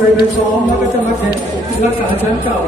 เราไปไปซ้อมแล้วก็จะมาแข่งรักษาแชมป์เก่า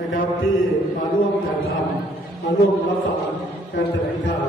นะครับที่มาร่วมถ่ายทำมาร่วมรับฟังการแถลงข่าว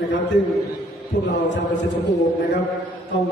นะครับซึ่งพวกเราชาวเกษตรสมบูรณ์นะครับต้องโ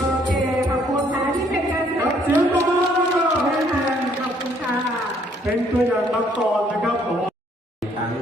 อเคขอบคุณค่ะที่เป็นการสนับสเสีนุยงนปรบมือนะคะขอบคุณค่ะเป็นตัวอย่างบางตอนนะครับของทั้ง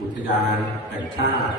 อุทยานแห่งชาติ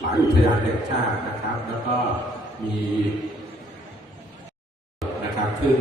หลายอุทยานแห่งชาตินะครับ แล้วก็มีนะครับซึ่ง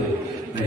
ใน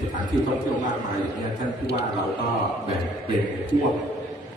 สถานที่ท่องเที่ยวมากมายอย่างนี้ท่านผู้ว่าเราก็แบ่งเป็นช่วง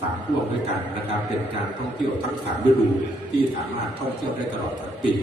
สามช่วงด้วยกันนะครับ เป็นการท่องเที่ยวทั้งสามฤดูที่สามารถท่องเที่ยวได้ตลอดทั้งปี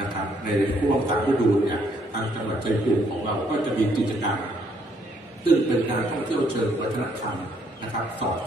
นะครับ ในช่วงสามฤดูเนี่ยทางจังหวัดชัยภูมิของเราก็จะมีกิจกรรมซึ่งเป็นการท่องเที่ยวเชิงวัฒนธรรมนะครับสอด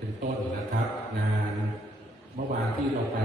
เป็นต้นนะครับ งานเมื่อวานที่เราไป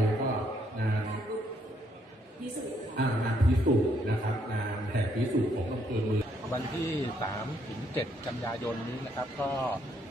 งานพิสูจน์นะครับงานแห่พิสูจน์ของอำเภอเมืองวันที่3ถึง7กันยายนนี้นะครับ ก็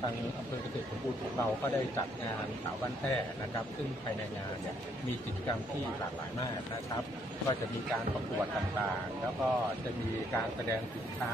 ทางอำเภอเกษตรสมบูรณ์ของเราก็ได้จัดงานสาวบ้านแท้นะครับ ซึ่งภายในงานเนี่ยมีกิจกรรมที่หลากหลายมากนะครับ ก็จะมีการประกวดต่างๆ แล้วก็จะมีการแสดงสินค้า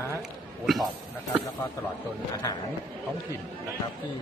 โอท็อปนะครับแล้วก็ตลอดจนอาหารท้องถิ่นนะครับที่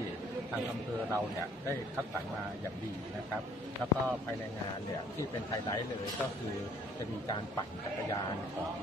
ทางอำเภอเราเนี่ยได้คัดสรรมาอย่างดีนะครับ แล้วก็ภายในงานเนี่ยที่เป็นไฮไลท์เลยก็คือจะมีการปั่นจักรยานของ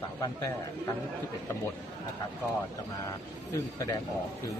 สาวบ้านแท้ทั้ง11ตำบลนะครับ ก็จะมาซึ่งแสดงออกถึง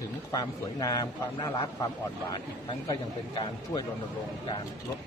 ถึงความสวยงาม ความน่ารักความอ่อนหวานอีกทั้งก็ยังเป็นการช่วยรณรงค์การลด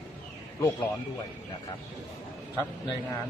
โลกร้อนด้วยนะครับ ครับในงาน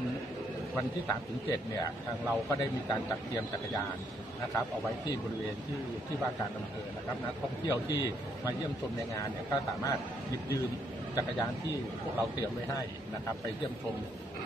วันที่3ถึง7เนี่ยทางเราก็ได้มีการจัดเตรียมจักรยานนะครับ เอาไว้ที่บริเวณที่ที่ว่าการอำเภอนะครับนักท่องเที่ยวที่มาเยี่ยมชมในงานเนี่ยก็สามารถหยิบยืมจักรยานที่พวกเราเตรียมไว้ให้นะครับ ไปเยี่ยมชม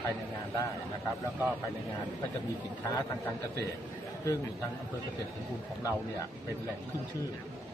ภายในงานได้นะครับ แล้วก็ภายในงานก็จะมีสินค้าทางการเกษตร ซึ่งทางอำเภอเกษตรสมบูรณ์ของเราเนี่ยเป็นแหล่งขึ้นชื่อ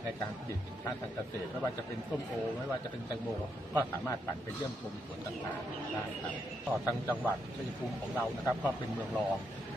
ในการผลิตสินค้าทางเกษตร ไม่ว่าจะเป็นส้มโอ ไม่ว่าจะเป็นแตงโม ก็สามารถปั่นไปเยี่ยมชมสวนต่างๆได้ครับต่อทางจังหวัดชัยภูมิของเรานะครับ ก็เป็นเมืองรอง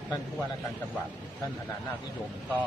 ท่านผู้ว่าราชการจังหวัด ท่านอนานาถนิยมก็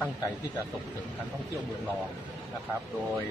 ตั้งใจที่จะส่งเสริมการท่องเที่ยวเมืองรองนะครับ โดย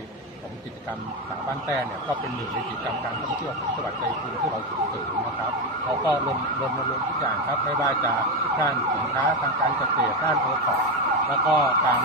ของกิจกรรมสาวบ้านแต้เนี่ยก็เป็นหนึ่งในกิจกรรมการท่องเที่ยวของจังหวัดชัยภูมิที่เราส่งเสริมนะครับเขาก็รณรณรงค์ทุกอย่างครับไม่ว่าจะด้านสินค้าทางการเกษตรด้านโอท็อปแล้วก็การ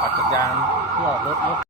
ปัดจักรยานเพื่อลดลด